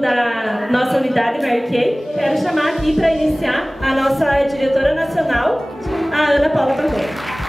da nossa unidade Kay. Quero chamar aqui para iniciar a nossa diretora nacional, a Ana Paula Barroso.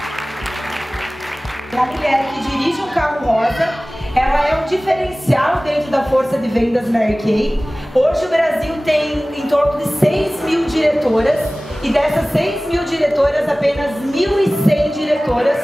Uma mulher que dirige um carro rosa, ela é um diferencial dentro da força de vendas Kay. Hoje o Brasil tem em torno de 6 mil diretoras e dessas 6 mil diretoras, apenas 1.100 diretoras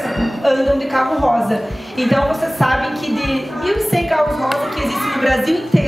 andam de carro rosa. Então vocês sabem que de 1.100 carros rosa que existem no Brasil inteiro,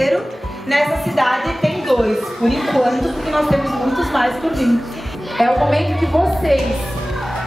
nessa cidade tem dois, por enquanto, porque nós temos muitos mais por vir. É o momento que vocês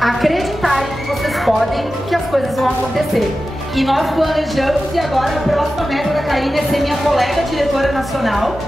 acreditarem que vocês podem, que as coisas vão acontecer. E nós planejamos, e agora a próxima meta da Karine é ser minha colega diretora nacional.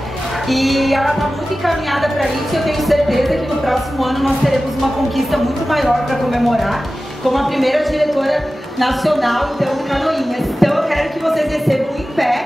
E ela está muito encaminhada para isso e eu tenho certeza que no próximo ano nós teremos uma conquista muito maior para comemorar, como a primeira diretora nacional então, de Canoinhas. Então eu quero que vocês recebam em pé,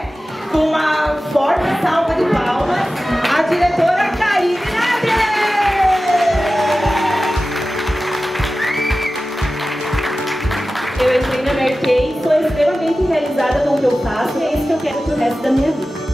realizada com o que eu faço e é isso que eu quero pro resto da minha vida.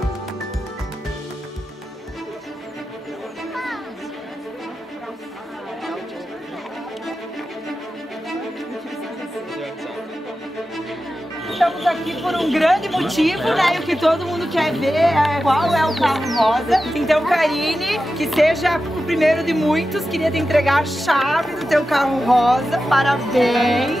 Estamos aqui por um grande motivo, né? E o que todo mundo quer ver é qual é o carro rosa. Então, Karine, que seja o primeiro de muitos, queria te entregar a chave do teu carro rosa. Parabéns!